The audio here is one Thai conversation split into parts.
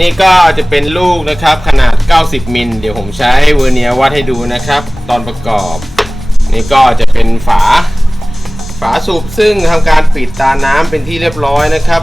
นี่ก็จะเป็นลูกนะครับขนาด 90 มิล เดี๋ยวผมใช้เวอร์เนียวัดให้ดูนะครับ ตอนประกอบ นี่ก็จะเป็นฝา ฝาสูบซึ่งทำการปิดตาน้ำเป็นที่เรียบร้อยนะครับ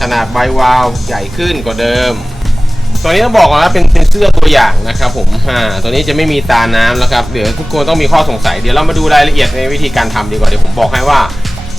ขนาดใบวาล์วใหญ่ขึ้นกว่าเดิม ตัวนี้ต้องบอกนนะเป็นเป็นเสื้อตัวอย่างนะครับผมอ่าตัวนี้จะไม่มีตาน้ำแล้วครับ เดี๋ยวทุกคนต้องมีข้อสงสัย เดี๋ยวเรามาดูรายละเอียดในวิธีการทำดีกว่า เดี๋ยวผมบอกให้ว่า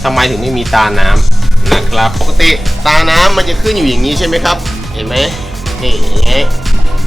ทำไมถึงไม่มีตาน้ำนะครับ ปกติตาน้ำมันจะขึ้นอยู่อย่างนี้ใช่ไหมครับ เห็นไหมนี่อย่างงี้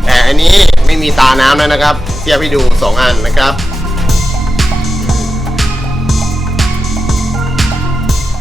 แต่อันนี้ไม่มีตาน้ำแล้วนะครับ เทียบให้ดู 2 อันนะครับ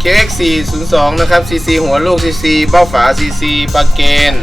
KX 402 นะครับ CC หัวลูก CC เบ้าฝา CC ปากเกน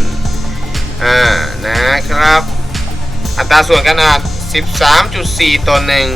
อ่านะครับ อัตราส่วนขนาด 13.4 ต่อหนึ่ง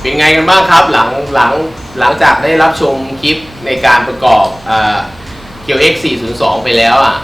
เป็นไงกันบ้างครับหลังหลังหลังจากได้รับชมคลิปในการประกอบเอ่อ QX 402 ไปแล้วอะ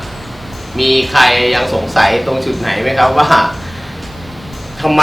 มีใครยังสงสัยตรงจุดไหนไหมครับว่าทำไม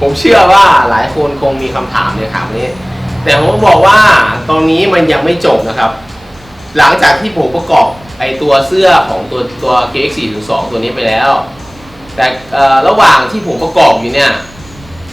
ผมเชื่อว่าหลายคนคงมีคำถามในถามนี้ แต่ผมบอกว่าตอนนี้มันยังไม่จบนะครับ หลังจากที่ผมประกอบไอตัวเสื้อของตัวตัว KX 4 2ตัวนี้ไปแล้ว แต่ระหว่างที่ผมประกอบอยู่เนี่ย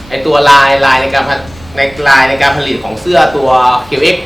ไอตัวลายลายในการผลในลายในการผลิตของเสื้อตัว QX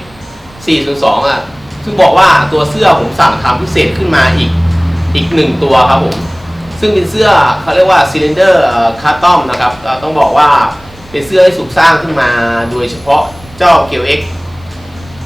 402อะ ซึ่งบอกว่าตัวเสื้อผมสั่งทำพิเศษขึ้นมาอีกอีกหนึ่งตัวครับผม ซึ่งเป็นเสื้อเขาเรียกว่าซิลินเดอร์คาร์ตอมนะครับ ต้องบอกว่าเป็นเสื้อที่ถูกสร้างขึ้นมาโดยเฉพาะเจ้า QX เอ็ก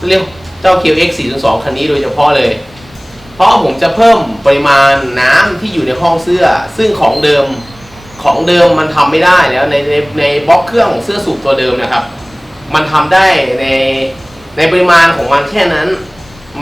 เรียกเจ้า QX 402คันนี้โดยเฉพาะเลย เพราะผมจะเพิ่มปริมาณน้ำที่อยู่ในห้องเสื้อ ซึ่งของเดิมของเดิมมันทำไม่ได้แล้วในในในบล็อกเครื่องของเสื้อสูบตัวเดิมนะครับ มันทำได้ในในปริมาณของมันแค่นั้น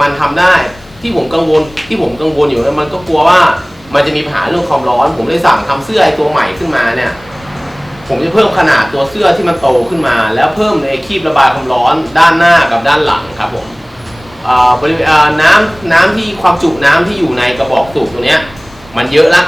มันทำได้ที่ผมกังวลที่ผมกังวลอยู่นะมันก็กลัวว่ามันจะมีปัญหาเรื่องความร้อน ผมเลยสั่งทำเสื้อไอตัวใหม่ขึ้นมาเนี่ย ผมจะเพิ่มขนาดตัวเสื้อที่มันโตขึ้นมา แล้วเพิ่มในคีบระบายความร้อนด้านหน้ากับด้านหลังครับผมบริเวณอ่าน้ำน้ำที่ความจุน้ำที่อยู่ในกระบอกสูบตัวเนี้ย มันเยอะละ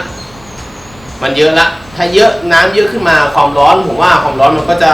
มันเยอะละ ถ้าเยอะน้ำเยอะขึ้นมาความร้อน ผมว่าความร้อนมันก็จะ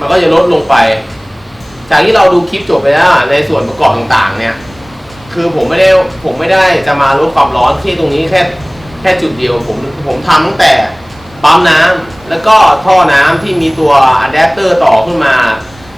มันก็จะลดลงไป จากที่เราดูคลิปจบไปแล้วในส่วนประกอบต่างๆ เนี่ย คือผมไม่ได้ผมไม่ได้จะมาลดความร้อนที่ตรงนี้แค่แค่จุดเดียวผมผมทำตั้งแต่ปั๊มน้ำแล้วก็ท่อน้ำที่มีตัวอะแดปเตอร์ต่อขึ้นมา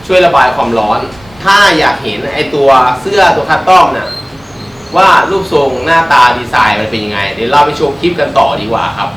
ช่วยระบายความร้อน ถ้าอยากเห็นไอตัวเสื้อตัวคัตตอมเนี่ยว่ารูปทรงหน้าตาดีไซน์มันเป็นยังไง เดี๋ยวเราไปชมคลิปกันต่อดีกว่าครับ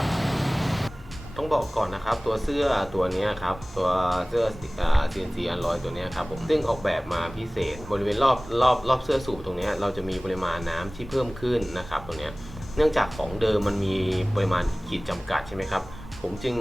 บอกก่อนนะครับ ตัวเสื้อตัวนี้ครับ ตัวเสื้ออ่า CNC อันลอยตัวนี้ครับผมซึ่งออกแบบมาพิเศษ บริเวณรอบรอบรอบเสื้อสูบตรงนี้เราจะมีปริมาณน้ำที่เพิ่มขึ้นนะครับตรงนี้เนื่องจากของเดิมมันมีปริมาณขีดจำกัดใช่ไหมครับผมจึง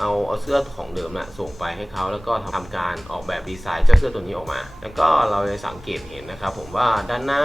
เอาเอาเสื้อของเดิมนะส่งไปให้เขาแล้วก็ทำการออกแบบดีไซน์เจ้าเสื้อตัวนี้ออกมา แล้วก็เราจะสังเกตเห็นนะครับ ผมว่าด้านหน้า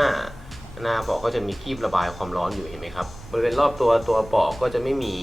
หน้าปอกก็จะมีคีบระบายความร้อนอยู่เห็นไหมครับบริเวณรอบตัวตัวปอกก็จะไม่มี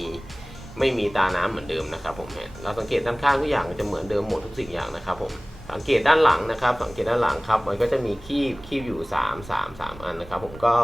ไม่มีตาน้ำเหมือนเดิมนะครับผมเราสังเกตด้านข้างทุกอย่างจะเหมือนเดิมหมดทุกสิ่งอย่างนะครับผมสังเกตด้านหลังนะครับ สังเกตด้านหลังครับ มันก็จะมีคีบคีบอยู่3 3 3 อันนะครับ ผมก็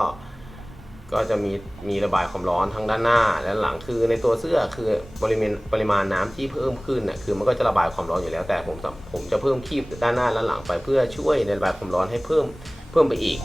ก็จะมีมีระบายความร้อนทั้งด้านหน้าและหลังคือในตัวเสื้อคือปริมาณปริมาณน้ำที่เพิ่มขึ้นน่ะคือมันก็จะระบายความร้อนอยู่แล้วแต่ผมผมจะเพิ่มคีบด้านหน้าและหลังไปเพื่อช่วยในระบายความร้อนให้เพิ่มเพิ่มไปอีก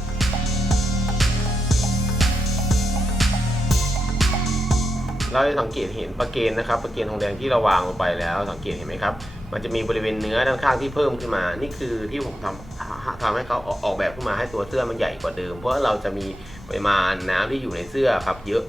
เราจะสังเกตเห็นประเกนนะครับประเกนทองแดงที่เราวางลงไปแล้ว สังเกตเห็นไหมครับ มันจะมีบริเวณเนื้อด้านข้างที่เพิ่มขึ้นมา นี่คือที่ผมทำทำให้เขาออกแบบขึ้นมาให้ตัวเสื้อมันใหญ่กว่าเดิม เพราะเราจะมีปริมาณน้ำที่อยู่ในเสื้อครับ เยอะ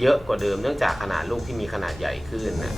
เยอะกว่าเดิมเนื่องจากขนาดลูกที่มีขนาดใหญ่ขึ้นนะ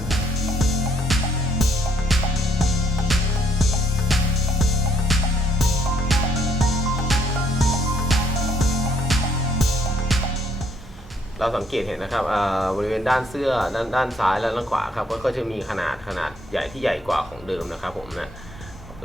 เราสังเกตเห็นนะครับอ่าบริเวณด้านเสื้อด้านด้านซ้ายและด้านขวาครับก็จะมีขนาดขนาดใหญ่ที่ใหญ่กว่าของเดิมนะครับผมนะ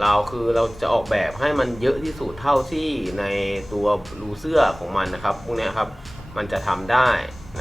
เราคือเราจะออกแบบให้มันเยอะที่สุดเท่าที่ในตัวรูเสื้อของมันนะครับพวกนี้ครับมันจะทำได้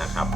นะครับ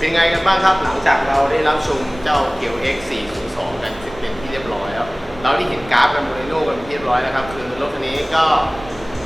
เป็นไงกันบ้างครับหลังจากเราได้รับชมเจ้าเกียว X 402กันเสร็จเป็นที่เรียบร้อยแล้วเราได้เห็นกราฟกันบนในโลกกันเป็นที่เรียบร้อยแล้วครับคือรถคันนี้ก็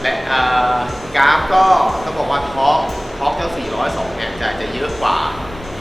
และกราฟก็ต้องบอกว่าท็อปท็อปเจ้า 402เนี่ยจะจะเยอะกว่า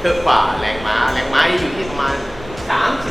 เยอะกว่าแรงม้าแรงม้าอยู่ที่ประมาณ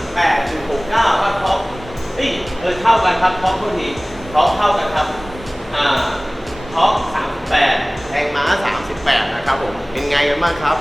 38.69ครับท็อปเอ้ยเออเท่ากันครับท็อปทุกทีท็อปเท่ากันครับอ่าท็อป38แรงม้า 38 นะครับผมเป็นไงกันบ้างครับ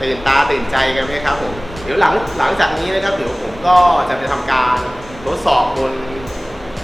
ตื่นตาตื่นใจกันไหมครับผมเดี๋ยวหลังหลังจากนี้นะครับเดี๋ยวผมก็จะไปทำการทดสอบบน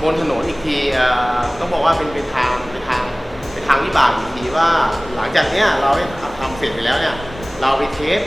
บนถนนอีกทีเอ่อต้องบอกว่าเป็นเป็นทางเป็นทางเป็นทางวิบากอีกทีว่าหลังจากเนี้ยเราได้ทำเสร็จไปแล้วเนี่ยเราไปเทส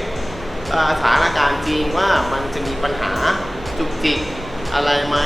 สถานการณ์จริงว่ามันจะมีปัญหาจุกจิกอะไรไหม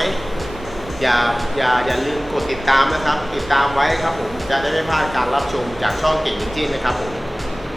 อย่าอย่าอย่าลืมกดติดตามนะครับ ติดตามไว้ครับผมจะได้ไม่พลาดการรับชมจากช่องเก่งจริงนะครับผม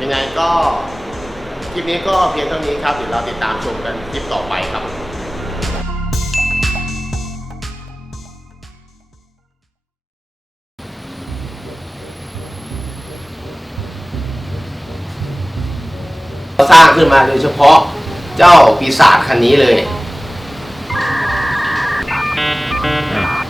ยังไงก็ ลิปนี้ก็เพียงเท่านี้ครับเดี๋ยวเราติดตามชมกันคลิปต่อไปครับสร้างขึ้นมาโดยเฉพาะเจ้าปีศาจคันนี้เลย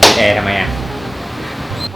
มีแอร์ทำไมอะ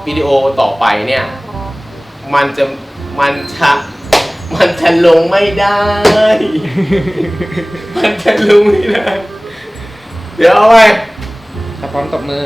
วิดีโอต่อไปเนี่ย มันจะมันจะ มันจะลงไม่ได้ มันจะลงไม่ได้ เดี๋ยวเอาไปถ้าพร้อมตบมือ